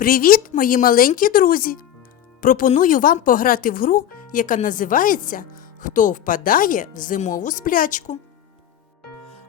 Привіт, мої маленькі друзі! Пропоную вам пограти в гру, яка називається Хто впадає в зимову сплячку.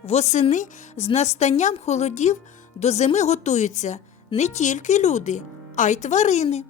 Восени з настанням холодів до зими готуються не тільки люди, а й тварини.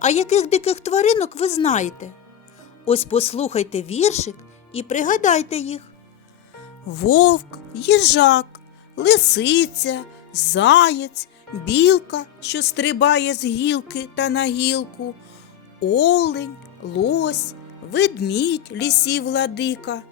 А яких диких тваринок ви знаєте? Ось послухайте віршик і пригадайте їх. Вовк, їжак, лисиця, заєць, білка, що стрибає з гілки та на гілку, олень, лось, ведмідь лісів владика,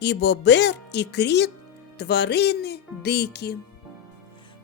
і бобер, і кріт тварини дикі.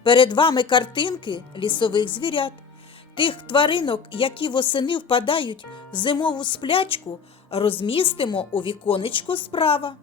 Перед вами картинки лісових звірят, тих тваринок, які восени впадають в зимову сплячку, розмістимо у віконечко справа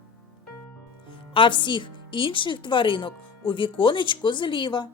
а всіх інших тваринок у віконечко зліва.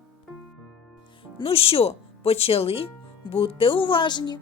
Ну що, почали? Будьте уважні.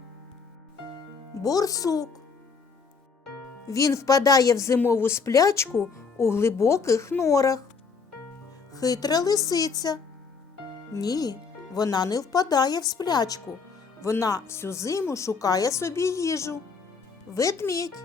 Борсук. Він впадає в зимову сплячку у глибоких норах. Хитра лисиця. Ні, вона не впадає в сплячку. Вона всю зиму шукає собі їжу. Ведмідь.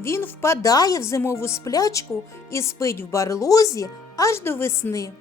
Він впадає в зимову сплячку і спить в барлозі аж до весни.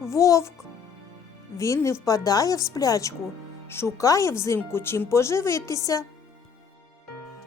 Вовк. Він не впадає в сплячку, шукає взимку чим поживитися.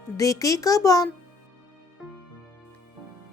Дикий кабан.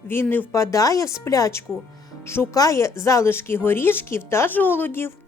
Він не впадає в сплячку, шукає залишки горішків та жолудів.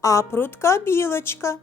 А прутка білочка.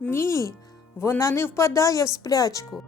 Ні, вона не впадає в сплячку.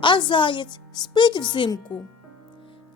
А заєць спить взимку?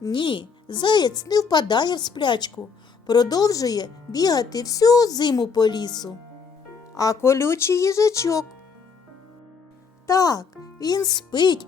Ні, заєць не впадає в сплячку, продовжує бігати всю зиму по лісу. А колючий їжачок. Так, він спить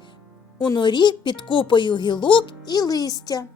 у норі під купою гілок і листя.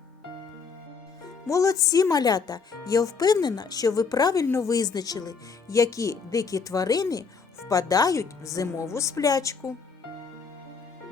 Молодці малята, я впевнена, що ви правильно визначили, які дикі тварини впадають в зимову сплячку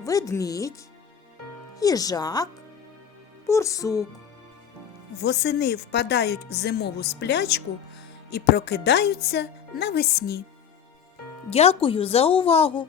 ведмідь, їжак, борсук. Восени впадають в зимову сплячку і прокидаються навесні. Дякую за увагу!